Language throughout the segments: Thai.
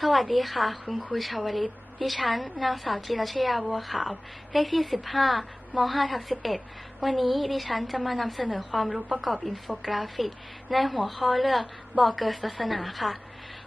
สวัสดีค่ะ คุณครูชาวลิต ดิฉัน นางสาวจิรชยาบัวขาว เลขที่ 15ม5ทับ11 วันนี้ดิฉันจะมานำเสนอความรู้ประกอบอินโฟกราฟิก ในหัวข้อเลือกบ่อเกิดศาสนาค่ะ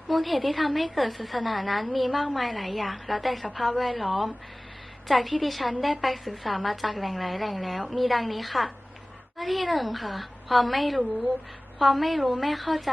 มูลเหตุที่ทำให้เกิดศาสนานั้นมีมากมายหลายอย่าง แล้วแต่สภาพแวดล้อม จากที่ดิฉันได้ไปศึกษามาจากแหล่งหลายแหล่งแล้ว มีดังนี้ค่ะ ข้อที่หนึ่งค่ะ ความไม่รู้ ความไม่รู้ไม่เข้าใจ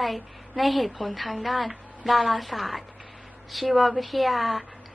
ในเหตุผลทางด้าน ดาราศาสตร์ ชีววิทยา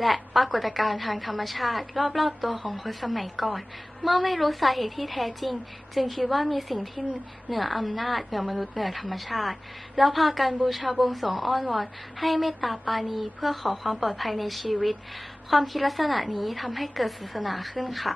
และปรากฏการณ์ทางธรรมชาติ รอบๆตัวของคนสมัยก่อน เมื่อไม่รู้สาเหตุที่แท้จริง จึงคิดว่ามีสิ่งที่เหนืออำนาจเหนือมนุษย์เหนือธรรมชาติ แล้วพากันบูชาบวงสรวงอ้อนวอน ให้เมตตาปาณีเพื่อขอความปลอดภัยในชีวิต ความคิดลักษณะนี้ทำให้เกิดศาสนาขึ้นค่ะ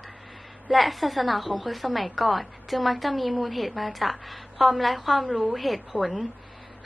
และศาสนาของคนสมัยก่อน จึงมักจะมีมูลเหตุมาจากความไร้ความรู้เหตุผล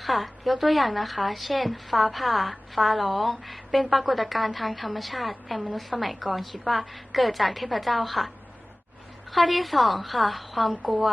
ค่ะ ยกตัวอย่างนะคะ เช่น ฟ้าผ่า ฟ้าร้อง เป็นปรากฏการณ์ทางธรรมชาติ แต่มนุษย์สมัยก่อนคิดว่าเกิดจากเทพเจ้าค่ะ ข้อที่สองค่ะ ความกลัว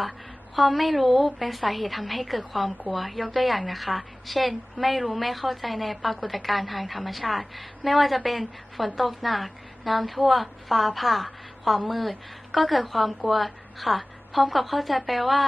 ความไม่รู้เป็นสาเหตุทำให้เกิดความกลัว ยกตัวอย่างนะคะ เช่น ไม่รู้ไม่เข้าใจในปรากฏการณ์ทางธรรมชาติ ไม่ว่าจะเป็นฝนตกหนัก น้ำท่วม ฟ้าผ่า ความมืด ก็เกิดความกลัวค่ะ พร้อมกับเข้าใจไปว่า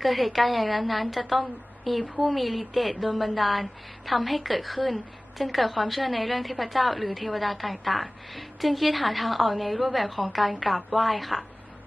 เกิดเหตุการณ์อย่างนั้นนั้นๆจะต้อง มีผู้มีฤทธิ์เดชโดนบันดาลทำให้เกิดขึ้น จึงเกิดความเชื่อในเรื่องเทพเจ้าหรือเทวดาต่างๆ จึงคิดหาทางออกในรูปแบบของการกราบไหว้ค่ะ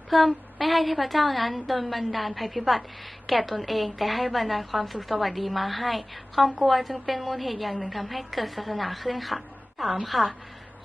เพื่อไม่ให้เทพเจ้านั้นโดนบันดาลภัยพิบัติ แก่ตนเอง แต่ให้บันดาลความสุขสวัสดีมาให้ ความกลัวจึงเป็นมูลเหตุอย่างหนึ่งทำให้เกิดศาสนาขึ้นค่ะ 3. ค่ะ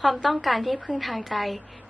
ความต้องการที่พึ่งทางใจ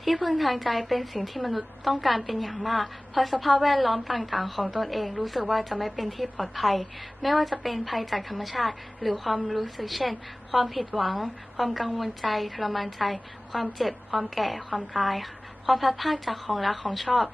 ที่พึ่งทางใจเป็นสิ่งที่มนุษย์ต้องการเป็นอย่างมาก เพราะสภาพแวดล้อมต่างๆ ของตนเองรู้สึกว่าจะไม่เป็นที่ปลอดภัย ไม่ว่าจะเป็นภัยจากธรรมชาติ หรือความรู้สึกเช่น ความผิดหวัง ความกังวลใจ ทรมานใจ ความเจ็บ ความแก่ ความตายค่ะ ความพลัดพรากจากของรักของชอบ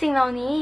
สิ่งเหล่านี้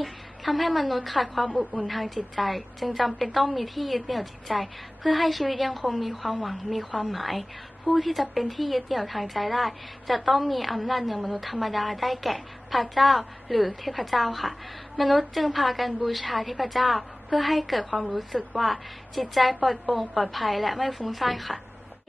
ทำให้มนุษย์ขาดความอบอุ่นทางจิตใจ จึงจำเป็นต้องมีที่ยึดเหนี่ยวจิตใจ เพื่อให้ชีวิตยังคงมีความหวังมีความหมาย ผู้ที่จะเป็นที่ยึดเหนี่ยวทางใจได้ จะต้องมีอำนาจเหนือมนุษย์ธรรมดาได้แก่พระเจ้า หรือเทพเจ้าค่ะ มนุษย์จึงพากันบูชาเทพเจ้า เพื่อให้เกิดความรู้สึกว่าจิตใจปลอดโปร่งปลอดภัยและไม่ฟุ้งซ่านค่ะ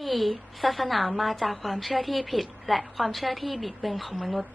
4. ศาสนามาจากความเชื่อที่ผิด และความเชื่อที่บิดเบือนของมนุษย์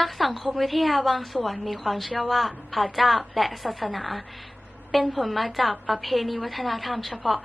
นักสังคมวิทยาบางส่วนมีความเชื่อว่าพระเจ้าและศาสนา เป็นผลมาจากประเพณีวัฒนธรรมเฉพาะ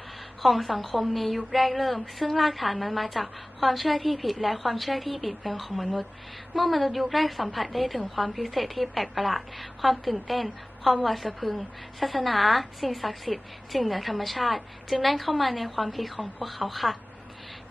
ของสังคมในยุคแรกเริ่ม ซึ่งรากฐานมันมาจากความเชื่อที่ผิดและความเชื่อที่บิดเบือนของมนุษย์ เมื่อมนุษย์ยุคแรกสัมผัสได้ถึงความพิเศษที่แปลกประหลาด ความตื่นเต้น ความหวาดสะพึง ศาสนา สิ่งศักดิ์สิทธิ์สิ่งเหนือธรรมชาติ จึงได้เข้ามาในความคิดของพวกเขาค่ะ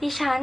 ดิฉัน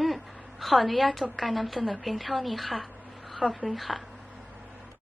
ขออนุญาตจบการนำเสนอเพียงเท่านี้ค่ะ ขอบคุณค่ะ